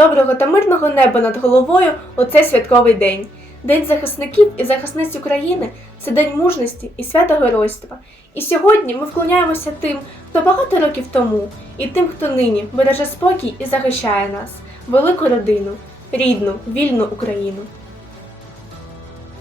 доброго та мирного неба над головою у цей святковий день. День захисників і захисниць України це день мужності і свято геройства. І сьогодні ми вклоняємося тим, хто багато років тому, і тим, хто нині береже спокій і захищає нас, велику родину, рідну, вільну Україну.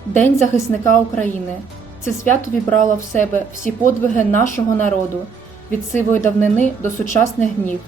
День захисника України. Це свято вібрало в себе всі подвиги нашого народу від сивої давнини до сучасних днів.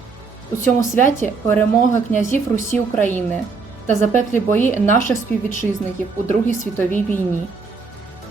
У цьому святі перемога князів Русі України та запеклі бої наших співвітчизників у Другій світовій війні.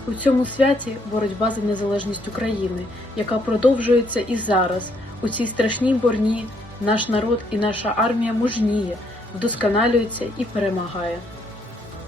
У цьому святі боротьба за незалежність України, яка продовжується і зараз. У цій страшній борні наш народ і наша армія мужніє, вдосконалюється і перемагає.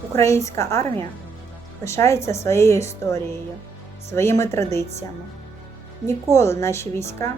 Українська армія пишається своєю історією, своїми традиціями. Ніколи наші війська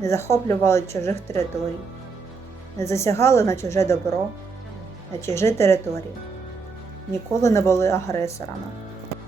не захоплювали чужих територій, не засягали на чуже добро, на чужі території, ніколи не були агресорами.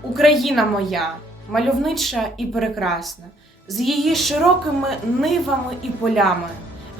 Україна моя, мальовнича і прекрасна, з її широкими нивами і полями,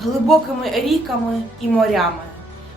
глибокими ріками і морями,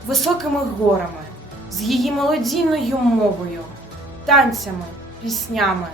високими горами, з її мелодійною мовою, танцями, піснями,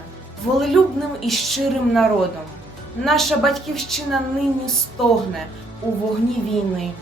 волелюбним і щирим народом. Наша батьківщина нині стогне у вогні війни.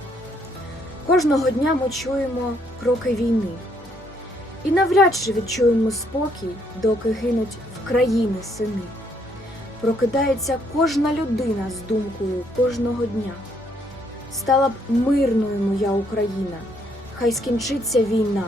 Кожного дня ми чуємо кроки війни. І навряд чи відчуємо спокій, доки гинуть в країни сини. Прокидається кожна людина з думкою кожного дня. Стала б мирною моя Україна, хай скінчиться війна.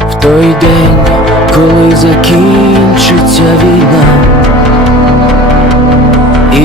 В той день, коли закінчиться війна,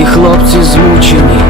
і хлопці змучені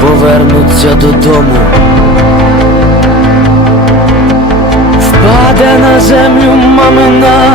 повернуться додому, впаде на землю мамина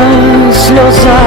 сльоза.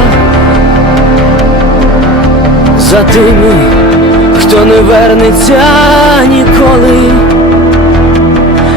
За тими, хто не вернеться ніколи.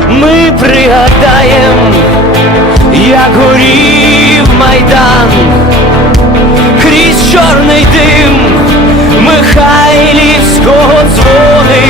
Ми пригадаємо як горів майдан, крізь чорний дим Михайлівського дзвони,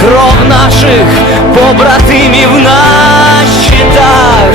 кров наших побратимів на щитах,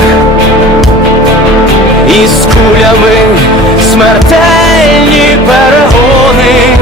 і з кулями смертельні перегони.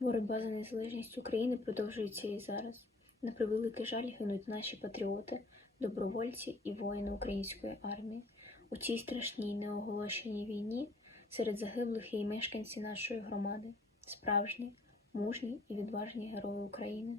Боротьба за незалежність України продовжується і зараз. На превеликий жаль гинуть наші патріоти, добровольці і воїни української армії. У цій страшній неоголошеній війні серед загиблих і мешканці нашої громади, справжні, мужні і відважні герої України.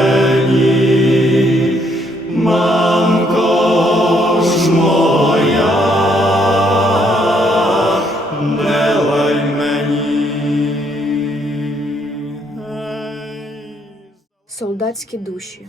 солдатські душі.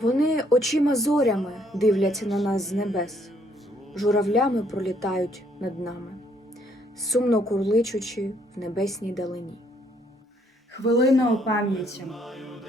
Вони очима зорями дивляться на нас з небес, журавлями пролітають над нами, сумно курличучи в небесній далині. Хвилиною пам'яті,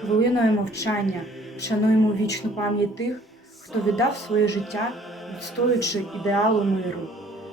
хвилиною мовчання вшануємо вічну пам'ять тих, хто віддав своє життя, відстоюючи ідеалу миру,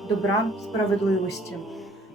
добра, справедливості.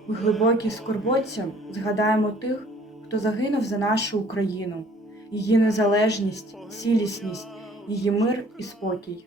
В глибокій скорботі згадаємо тих, хто загинув за нашу Україну, її незалежність, цілісність, її мир і спокій.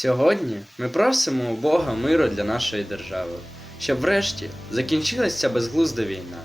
Сьогодні ми просимо у Бога миру для нашої держави, щоб врешті закінчилася ця безглузда війна.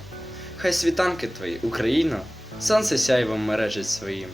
Хай світанки твої, Україно, сонце сяйвом мережить своїм,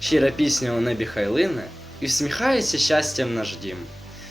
щира пісня у небі хай лине, і всміхається щастям наш дім,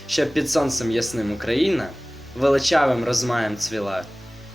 щоб під сонцем ясним Україна величавим розмаєм цвіла,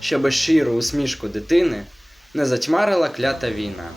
щоби щиру усмішку дитини не затьмарила клята війна.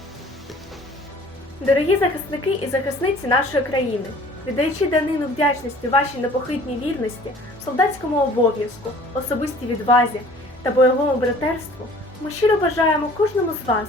Дорогі захисники і захисниці нашої країни, віддаючи данину вдячності вашій непохитній вірності, солдатському обов'язку, особистій відвазі та бойовому братерству, ми щиро бажаємо кожному з вас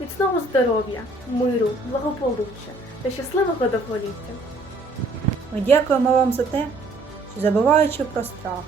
міцного здоров'я, миру, благополуччя та щасливого довголіття. Ми дякуємо вам за те, що забуваючи про страх,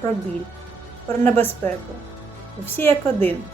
про біль, про небезпеку, всі як один,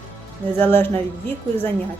незалежно від віку і занять,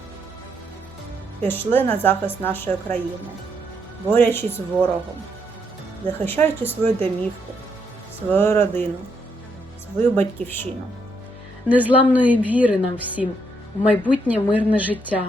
пішли на захист нашої країни, борючись з ворогом, захищаючи свою домівку, свою родину, свою батьківщину. Незламної віри нам всім в майбутнє мирне життя,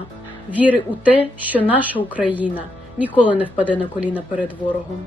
віри у те, що наша Україна ніколи не впаде на коліна перед ворогом.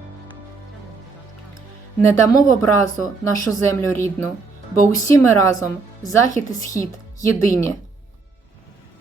Не дамо в образу нашу землю рідну, бо усі ми разом, захід і схід, єдині.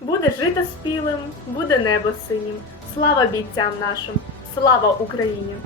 Буде жито спілим, буде небо синім. Слава бійцям нашим! Слава Україні!